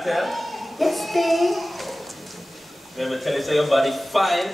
Chantel? Yes, Dee. Remember tell you say your body fine?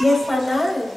Yes, I know.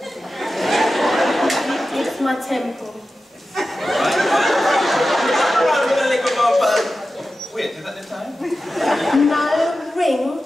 it's my temple. Wait, is that the time? No ring,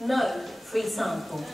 no free sample.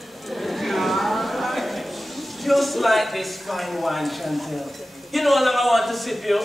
Just like this fine wine, Chantel. You know how long I want to sip you?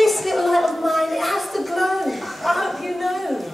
This little light of mine, it has to glow. I hope you know.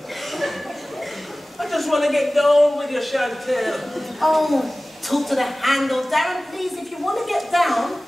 I just want to get down with you, Chantel. Oh, talk to the handle. Darren, please, if you want to get down,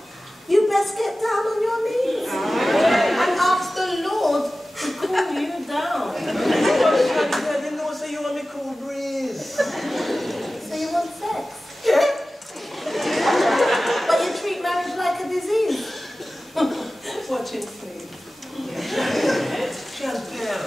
you best get down on your knees. And ask the Lord to cool you down. Chantel, you know, say you want me cool breeze. So you want sex? Yeah? But you treat marriage like a disease. Watch it, please. Chantel,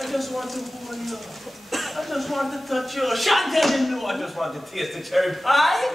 I just want to hold you. I just want you. Chantel, you know I just want to taste the cherry pie.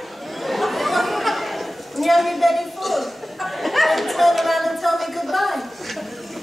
Your belly full. Then turn around and tell me goodbye.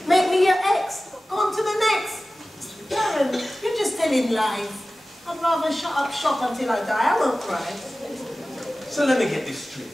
Make me your ex. Go on to the next. Darren, you're just telling lies. I'd rather shut up shop until I die. I won't cry. So let me get this straight.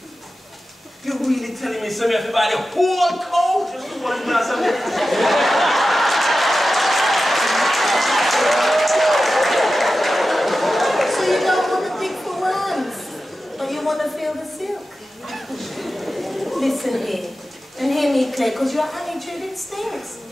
You're really telling me something buy the whole coat just one glass of milk? So you don't want to dig for worms, but you want to feel the silk. Listen here, and hear me clear, because your attitude, it stinks.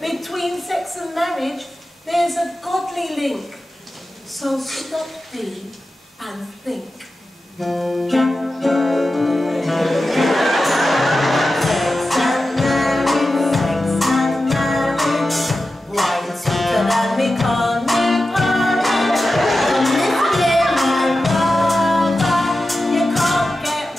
Between sex and marriage, there's a godly link. So stop be and think.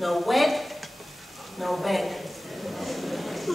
No wed, no bed,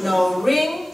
no ring.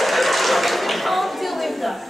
Can't deal with that.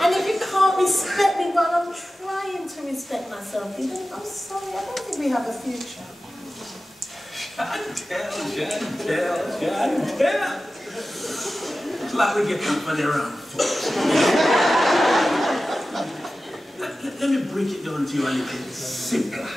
And if you can't respect me while I'm trying to respect myself, then I'm sorry, I don't think we have a future. Chantel, Chantel, Chantel. It's like we get company around folks. let, let- let me break it down to you a little simpler.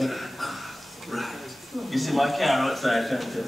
I right. You see my car outside, Chantel?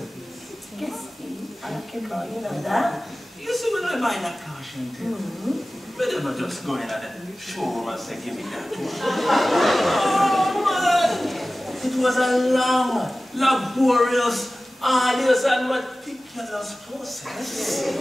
Yes, I like your car, you know that. You see when I buy that car, Chantel? Mm-hmm. But never just go in at the showroom and say, give me that one. Oh, man. It was a long, laborious, arduous, and meticulous process.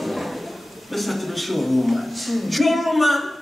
Listen to the showroom man. Mm. Showroom man,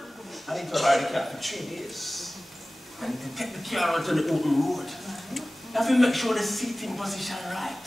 I need to hire the car for three days. I need to take the car out on the open road. I have to make sure the seating position right.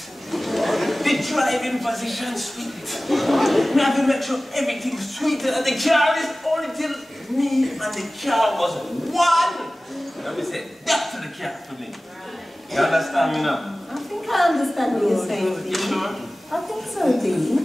The driving position sweet. I have to make sure everything's sweet and the car is only till me and the car was one. Let me say that to the car for me. You understand me now? I think I understand what you're saying, You sure? I think so, Dee.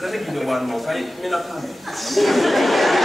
Let me give you one more. Can you, me not?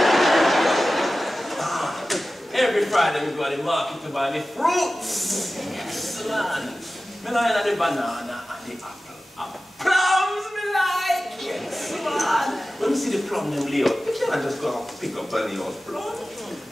Every we go to the market to buy the fruits. Yes, man. Me like the banana and the apple. And plums me like. Yes, man. When you see the plum them lay out, you can't just go and pick up any old plum.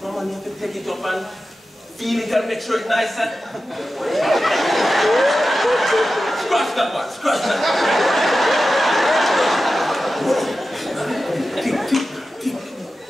No, man, you have to take it up and feel it and make sure it's nice and... Scratch that one, scratch that. Tick, tick, tick.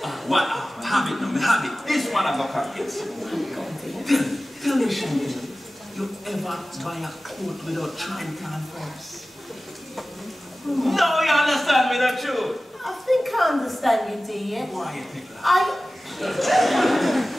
Ah, what? Ah, have it now, me have it. This one I got you ever buy a coat without trying it on first? No, you understand me, not true? I think I understand you, dear. Why you think that? I,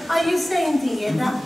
are you saying, dear, that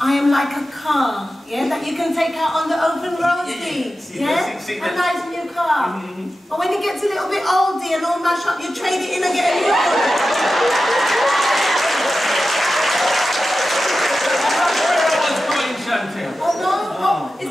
I am like a car, yeah, that you can take out on the open road, Yeah, dear, See, yeah? see, see a nice new car. Mm-hmm. But when it gets a little bit old, dear, and all mashed up, you trade it in and get a new one.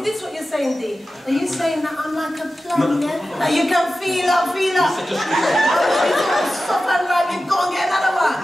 this what you're saying, Dee? Are you saying that I'm like a plum. That you can feel up, feel up? Stop and run, you've got to get another one.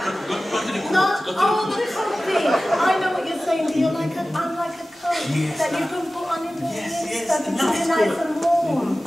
No, oh, this one, Dee. I know what you're saying, Dee. You're like a, I'm like a coat yes, that you can put on in the yes, yes, that is nice and warm.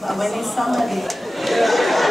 But when it's summer, Dee.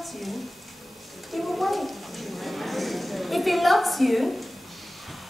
Loves you, he will wait. If he loves you,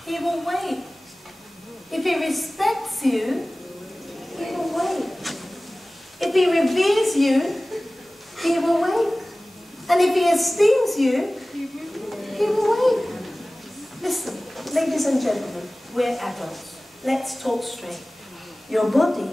he will wait. If he respects you, he will wait. If he reveres you, he will wait. And if he esteems you, he will wait. Listen, ladies and gentlemen, we're adults. Let's talk straight. Your body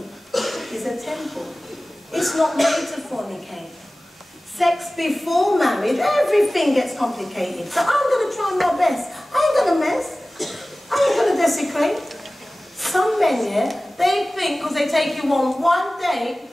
is a temple. It's not made to fornicate. Sex before marriage, everything gets complicated. So I'm going to try my best. I ain't going to mess. I ain't going to desecrate. Some men, yeah, they think because they take you on one date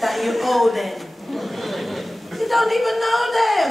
that you owe them. You don't even know them.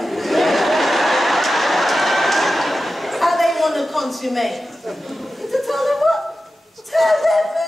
How they want to consummate. To tell them what? Tell them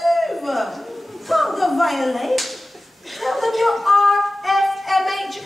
move. Can't go violate. Tell them you're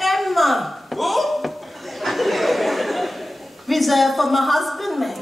RFMHM. Who? Reserved uh, for my husband, man.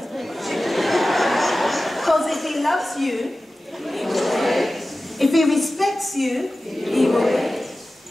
Because if he loves you, he will wait. If he respects you, he will wait.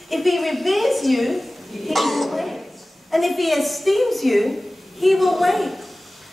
If he reveres you, he will wait. And if he esteems you, he will wait.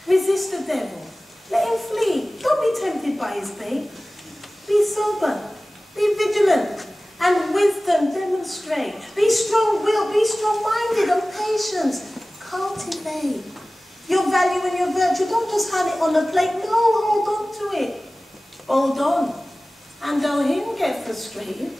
Resist the devil. Let him flee. Don't be tempted by his bait. Be sober. Be vigilant. And wisdom demonstrate. Be strong-willed. Be strong-minded and patient. Cultivate. Your value and your virtue. Don't just have it on a plate. No, hold on to it. Hold on. And though him get frustrated,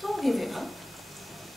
don't give it up.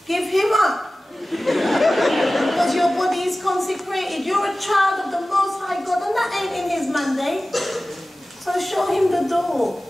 Give him up. because your body is consecrated. You're a child of the Most High God, and that ain't in his mandate. So show him the door.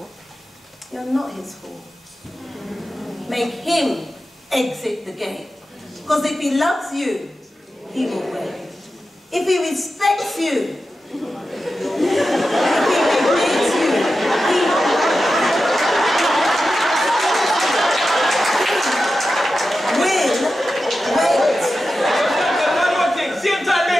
You're not his fool. Make him exit the game. Because if he loves you, he will wait. If he respects you,